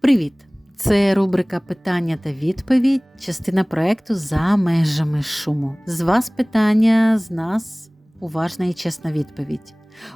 Привіт! Це рубрика Питання та відповідь, частина проекту за межами шуму. З вас питання, з нас уважна і чесна відповідь.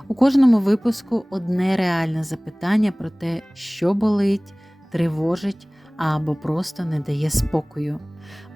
У кожному випуску одне реальне запитання про те, що болить, тривожить або просто не дає спокою.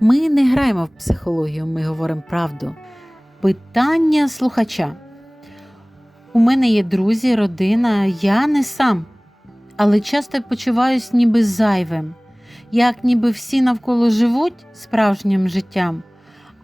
Ми не граємо в психологію, ми говоримо правду. Питання слухача. У мене є друзі, родина, я не сам але часто почуваюсь ніби зайвим, як ніби всі навколо живуть справжнім життям,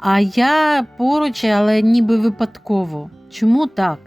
а я поруч, але ніби випадково. Чому так?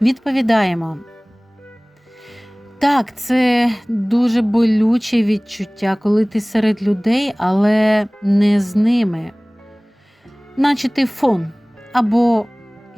Відповідаємо. Так, це дуже болюче відчуття, коли ти серед людей, але не з ними, наче ти фон або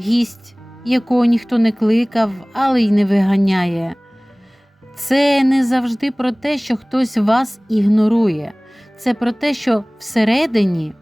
гість якого ніхто не кликав, але й не виганяє. Це не завжди про те, що хтось вас ігнорує. Це про те, що всередині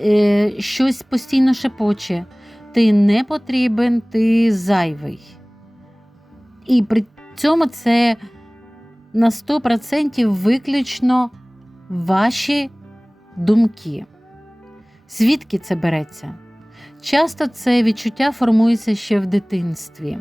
е, щось постійно шепоче. Ти не потрібен, ти зайвий. І при цьому це на 100% виключно ваші думки. Звідки це береться? Часто це відчуття формується ще в дитинстві,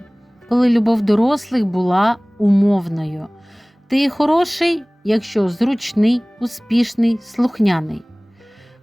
коли любов дорослих була умовною. Ти хороший, якщо зручний, успішний, слухняний.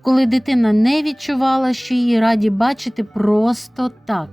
Коли дитина не відчувала, що її раді бачити просто так,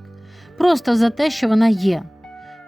просто за те, що вона є.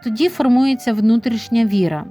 Тоді формується внутрішня віра.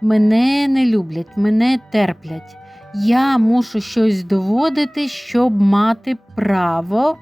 Мене не люблять, мене терплять. Я мушу щось доводити, щоб мати право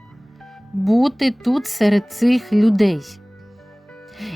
бути тут серед цих людей.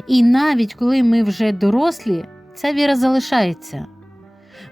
І навіть коли ми вже дорослі, ця віра залишається.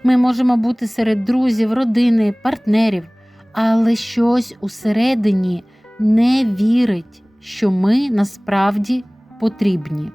Ми можемо бути серед друзів, родини, партнерів, але щось усередині не вірить, що ми насправді потрібні.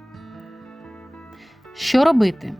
Що робити?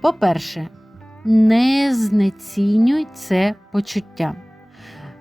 По-перше, не знецінюй це почуття.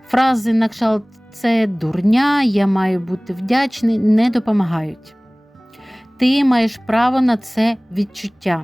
Фрази на кшталт це дурня, я маю бути вдячний, не допомагають. Ти маєш право на це відчуття.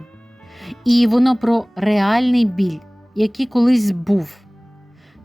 І воно про реальний біль, який колись був.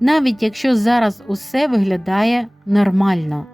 Навіть якщо зараз усе виглядає нормально.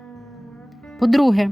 По-друге,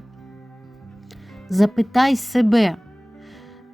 запитай себе,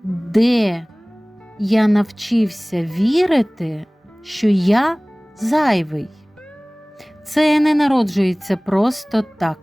де я навчився вірити, що я зайвий. Це не народжується просто так.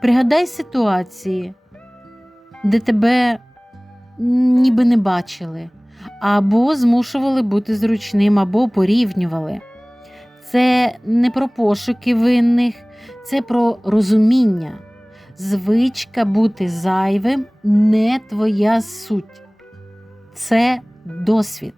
Пригадай ситуації, де тебе ніби не бачили, або змушували бути зручним, або порівнювали. Це не про пошуки винних, це про розуміння. Звичка бути зайвим не твоя суть. Це досвід.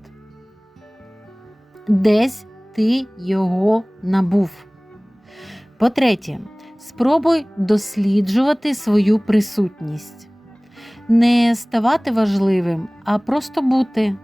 Десь ти його набув. По-третє, спробуй досліджувати свою присутність, не ставати важливим, а просто бути.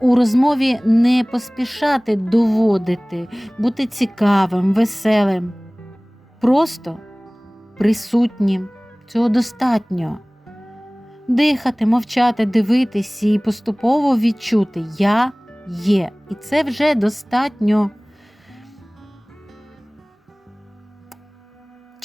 У розмові не поспішати доводити, бути цікавим, веселим, просто присутнім. Цього достатньо. Дихати, мовчати, дивитись і поступово відчути Я є. І це вже достатньо.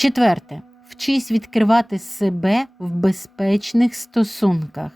Четверте. Вчись відкривати себе в безпечних стосунках.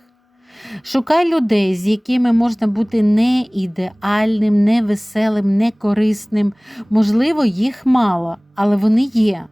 Шукай людей, з якими можна бути не ідеальним, не веселим, не корисним. Можливо, їх мало, але вони є.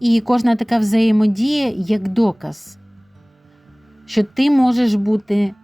І кожна така взаємодія як доказ, що ти можеш бути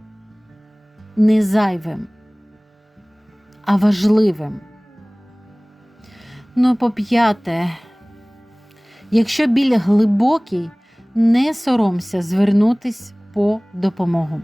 не зайвим, а важливим. Ну, по п'яте. Якщо біль глибокий, не соромся звернутись по допомогу.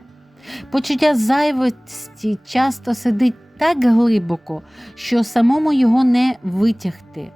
Почуття зайвості часто сидить так глибоко, що самому його не витягти.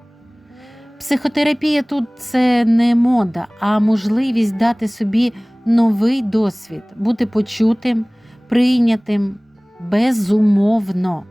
Психотерапія тут це не мода, а можливість дати собі новий досвід, бути почутим, прийнятим безумовно.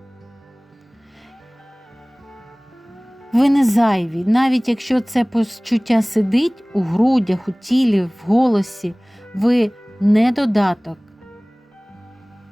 Ви не зайві, навіть якщо це почуття сидить у грудях, у тілі, в голосі, ви не додаток.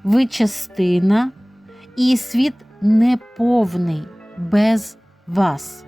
Ви частина, і світ неповний без вас.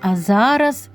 А зараз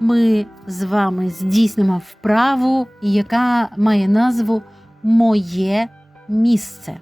ми з вами здійснимо вправу, яка має назву Моє місце.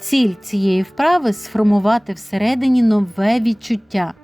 Ціль цієї вправи сформувати всередині нове відчуття.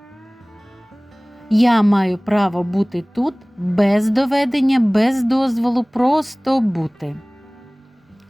Я маю право бути тут без доведення, без дозволу, просто бути.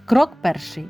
Крок перший.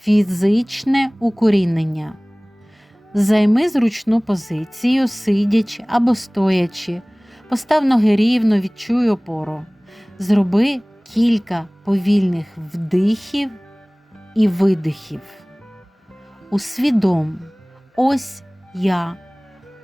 Фізичне укорінення. Займи зручну позицію, сидячи або стоячи. Постав ноги рівно, відчуй опору. Зроби кілька повільних вдихів і видихів. Усвідом, ось я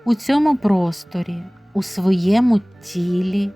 у цьому просторі, у своєму тілі,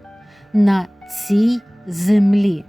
на цій землі.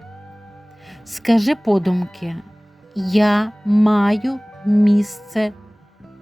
Скажи подумки, я маю місце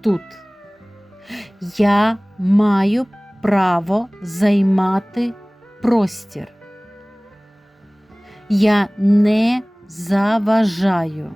тут. Я маю право займати простір. Я не заважаю.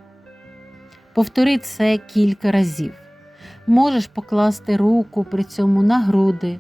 Повтори це кілька разів. Можеш покласти руку при цьому на груди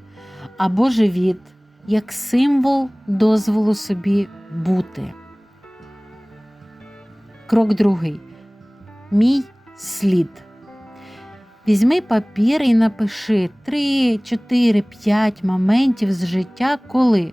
або живіт як символ дозволу собі бути. Крок другий. Мій слід. Візьми папір і напиши 3, 4, 5 моментів з життя, коли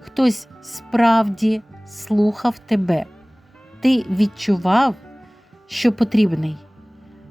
хтось справді слухав тебе. Ти відчував, що потрібний.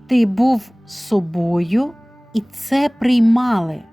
Ти був собою і це приймали.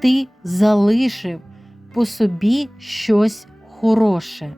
Ти залишив по собі щось хороше,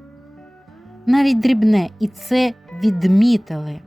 навіть дрібне, і це відмітили.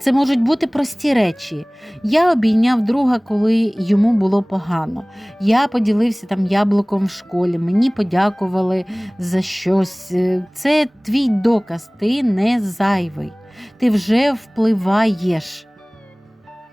Це можуть бути прості речі. Я обійняв друга, коли йому було погано. Я поділився там яблуком в школі, мені подякували за щось. Це твій доказ, ти не зайвий. Ти вже впливаєш.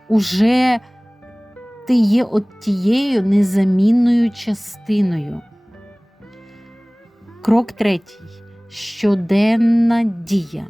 Уже ти є от тією незамінною частиною. Крок третій. Щоденна дія.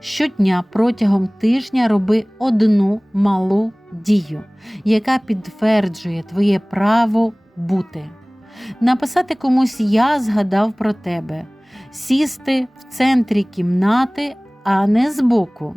Щодня протягом тижня роби одну малу дію, яка підтверджує твоє право бути. Написати комусь Я згадав про тебе, сісти в центрі кімнати, а не збоку,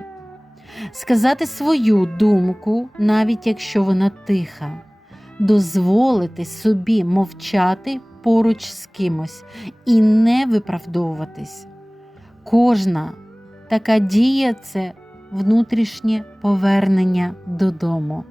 сказати свою думку, навіть якщо вона тиха, дозволити собі мовчати поруч з кимось і не виправдовуватись. Кожна Така дія це внутрішнє повернення додому.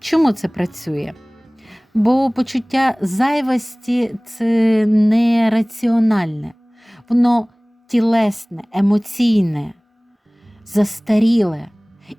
Чому це працює? Бо почуття зайвості це не раціональне, воно тілесне, емоційне, застаріле.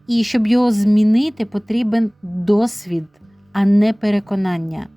І щоб його змінити, потрібен досвід, а не переконання.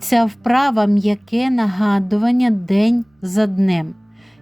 Ця вправа м'яке нагадування день за днем.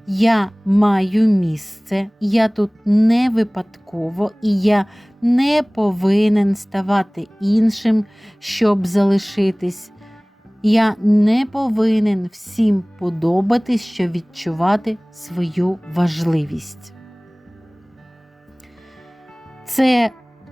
Я маю місце, я тут не випадково, і я не повинен ставати іншим, щоб залишитись. Я не повинен всім подобатись, щоб відчувати свою важливість. Це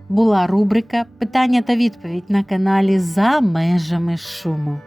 була рубрика Питання та відповідь на каналі За межами шуму.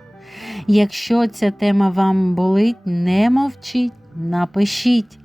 Якщо ця тема вам болить, не мовчіть напишіть.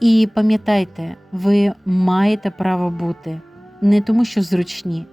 І пам'ятайте, ви маєте право бути не тому, що зручні,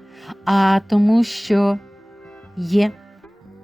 а тому, що є.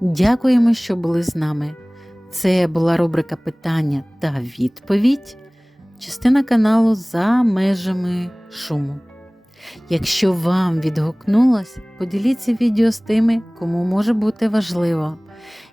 Дякуємо, що були з нами. Це була рубрика питання та відповідь, частина каналу за межами шуму. Якщо вам відгукнулось, поділіться відео з тими, кому може бути важливо.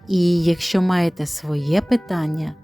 І якщо маєте своє питання,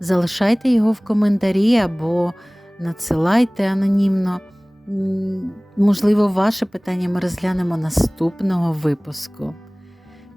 залишайте його в коментарі або надсилайте анонімно. Можливо, ваше питання ми розглянемо наступного випуску.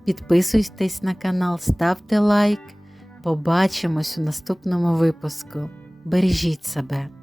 Підписуйтесь на канал, ставте лайк. Побачимось у наступному випуску. Бережіть себе!